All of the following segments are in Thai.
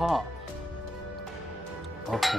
พ่อ โอ้โห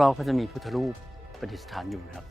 รอบๆก็จะมีพุทธรูปประดิษฐานอยู่นะครับ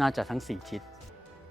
น่าจะทั้งสี่ทิศ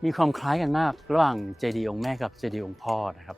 มีความคล้ายกันมากระหว่างเจดีย์องค์แม่กับเจดีย์องค์พ่อนะครับ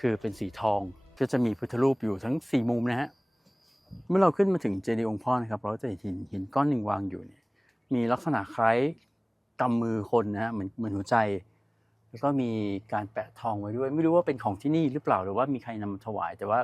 คือเป็นสีทองก็จะมีพุทธรูปอยู่ทั้งสี่มุมนะฮะ เมื่อเราขึ้นมาถึงเจดีย์องค์พ่อนะครับ เราจะเห็นหินหินก้อนหนึ่งวางอยู่เนี่ยมีลักษณะคล้ายกำมือคนนะฮะเหมือนเหมือนหัวใจ แล้วก็มีการแปะทองไว้ด้วย ไม่รู้ว่าเป็นของที่นี่หรือเปล่าหรือว่ามีใครนำมาถวาย แต่ว่า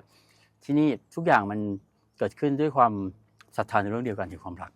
ที่นี่ทุกอย่างมันเกิดขึ้นด้วยความศรัทธาในเรื่องเดียวกันคือความรัก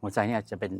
หัวใจเนี่ยจะเป็น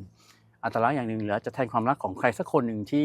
อัตลักษณ์อย่างหนึ่งหรือจะแทนความรักของใครสักคนหนึ่งที่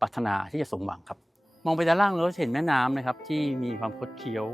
ปรารถนาที่จะสมหวังครับ มองไปด้านล่างเราจะเห็นแม่น้ำนะครับ ที่มีความคดเคี้ยว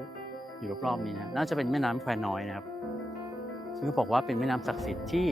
อยู่รอบๆนี้นะน่าจะเป็นแม่น้ำแควน้อยนะครับซึ่งเขาบอกว่าเป็นแม่น้ำศักดิ์สิทธิ์ที่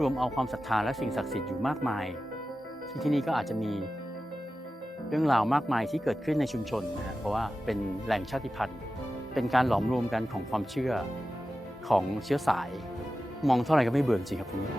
รวมเอาความศรัทธาและสิ่งศักดิ์สิทธิ์อยู่มากมายซึ่งที่นี่ก็อาจจะมี เรื่องราวมากมายที่เกิดขึ้นในชุมชนนะฮะเพราะว่าเป็นแหล่งชาติพันธุ์ เป็นการหลอมรวมกันของความเชื่อของเชื้อสาย มองเท่าไหร่ก็ไม่เบื่อจริงครับตรงนี้